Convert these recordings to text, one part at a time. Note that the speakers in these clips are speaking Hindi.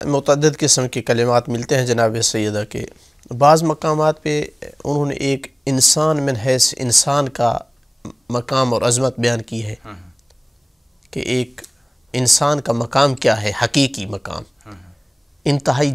मतद किस्म के कलिमात मिलते हैं जनाब सैदा के। बाज़ मकाम पे उन्होंने एक इंसान में हैस इंसान का मकाम और अजमत बयान की है कि एक इंसान का मकाम क्या है हकीकी मकाम। इंतहाई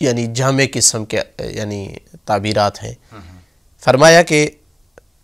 यानी जाम किस्म के यानी ताबीरात हैं। फरमाया कि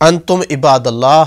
अन तुम इबादल्ला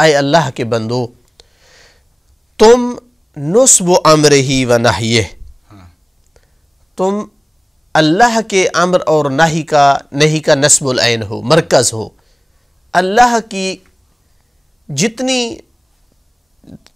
अल्लाह के बंदो तुम नुस्ब अमर ही व नाहिए तुम अल्लाह के अम्र और नाही का नहीं का नस्बुल हो मरकज़ हो। अल्लाह की जितनी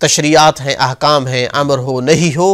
तशरियात हैं अहकाम हैं अमर हो नहीं हो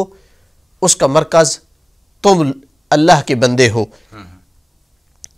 उसका मरकज़ तुम अल्लाह के बंदे हो।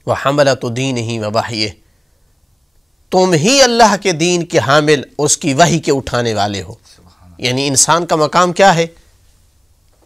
वह हमला तो दीन ही वबाहिए तुम ही अल्लाह के दीन के हामिल उसकी वही के उठाने वाले हो। यानी इंसान का मकाम क्या है?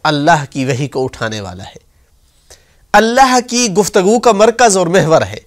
अल्लाह की वही को उठाने वाला है। अल्लाह की गुफ्तगु का मरकज़ और महवर है।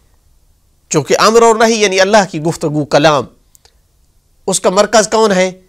चूँकि अमर और नहीं, यानी अल्लाह की गुफ्तगु कलाम, उसका मरकज़ कौन है?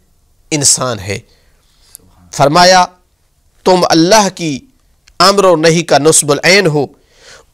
इंसान है। फरमाया, तुम अल्लाह की अमर और नहीं का नस्बुल ऐन हो।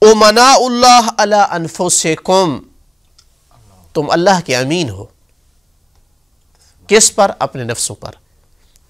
ओ मना से कौम तुम अल्लाह के अमीन हो। किस पर? अपने नफ्सों पर।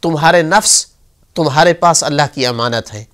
तुम्हारे नफ्स, तुम्हारे पास अल्लाह की अमानत है।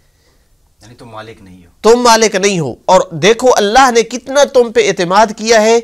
यानी तुम मालिक नहीं हो। तुम मालिक नहीं हो। और देखो अल्लाह ने कितना तुम पे एतमाद किया है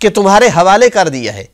कि तुम्हारे हवाले कर दिया है।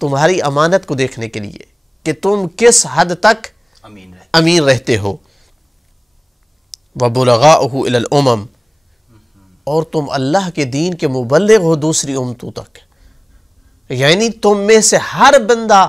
तुम्हारी अमानत को देखने के लिए कि तुम किस हद तक अमीन रह अमीन रहते हो। वबुलगा उमम। और तुम अल्लाह के दीन के मुबलग हो दूसरी उमतों तक। यानी तुम में से हर बंदा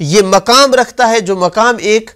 ये मकाम रखता है जो मकाम एक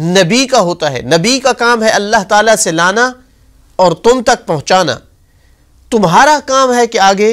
नबी का होता है। नबी का काम है अल्लाह ताला से लाना और तुम तक पहुंचाना। तुम्हारा काम है कि आगे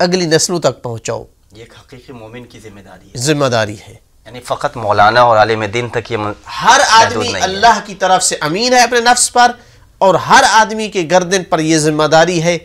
अगली नस्लों तक पहुंचाओ। ये हकीकी मोमिन की ज़िम्मेदारी है। ज़िम्मेदारी है। यानी फ़कत मौलाना और आलिम दिन तक ये हर आदमी अल्लाह की तरफ़ से अमीन है अपने नफ्स पर और हर आदमी के गर्दन पर यह ज़िम्मेदारी है।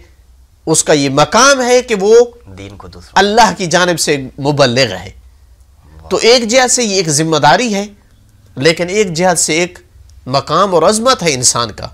उसका ये मकाम है कि वो दीन को अल्लाह की जानब से मुबलग है। तो एक जैसे ये एक ज़िम्मेदारी है लेकिन एक जहत से एक मकाम और अजमत है इंसान का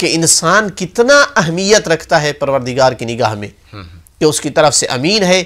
कि इंसान कितना अहमियत रखता है परवरदिगार की निगाह में कि उसकी तरफ़ से अमीन है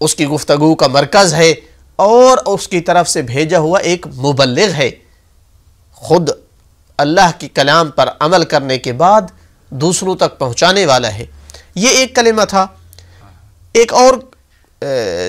उसकी गुफ्तगु का मरकज़ है और उसकी तरफ़ से भेजा हुआ एक मुबलग है। खुद अल्लाह की कलाम पर अमल करने के बाद दूसरों तक पहुँचाने वाला है। ये एक कलेमा था। एक और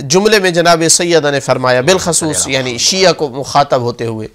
जुमले में जनाब सैदा ने फरमाया बिलखसूस यानी शिया को मुखातब होते हुए।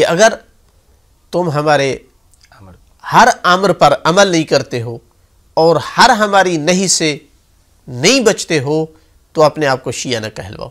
कि अगर तुम हमारे हर अमर पर अमल नहीं करते हो और हर हमारी नहीं से नहीं बचते हो तो अपने आप को शिया न कहलवाओ।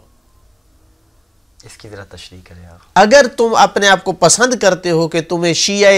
इसकी ज़रा तशरी करें आप। अगर तुम अपने आप को पसंद करते हो कि तुम्हें शिया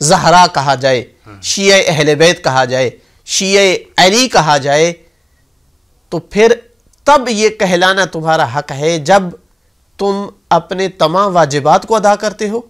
जहरा कहा जाए हम्म। शिया अहल बैत कहा जाए शिया अली कहा जाए तो फिर तब ये कहलाना तुम्हारा हक है जब तुम अपने तमाम वाजिबात को अदा करते हो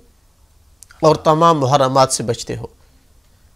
और तमाम मुहरमात से बचते हो।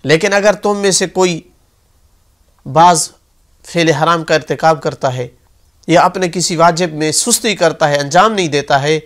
लेकिन अगर तुम में से कोई बाज़ फेल हराम का इरतकब करता है या अपने किसी वाजिब में सुस्ती करता है अंजाम नहीं देता है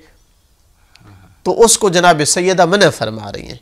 तो उसको जनाब सैदा मन फरमा रही हैं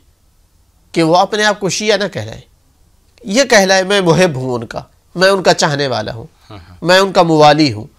कि वो अपने आप को शिया ना कहलाए। ये कहलाए मैं मुहब हूँ उनका मैं उनका चाहने वाला हूँ मैं उनका मवाली हूँ।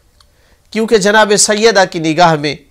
क्योंकि जनाब सैदा की निगाह में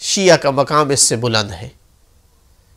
शिया का मकाम इससे बुलंद है।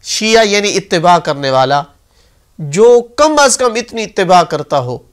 शिया यानी इत्तबा करने वाला जो कम अज़ कम इतनी इत्तबा करता हो।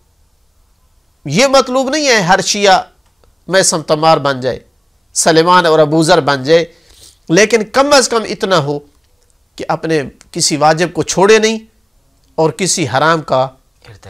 यह मतलूब नहीं है हर शिया मैं समतमार बन जाए सलेमान और अबूज़र बन जाए लेकिन कम अज़ कम इतना हो कि अपने किसी वाजिब को छोड़े नहीं और किसी हराम का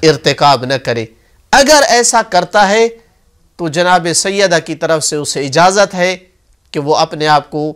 इरतकब। न करे। अगर ऐसा करता है तो जनाब सैदा की तरफ़ से उसे इजाज़त है कि वो अपने आप को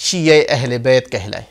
शी अहल बैत कहलाए।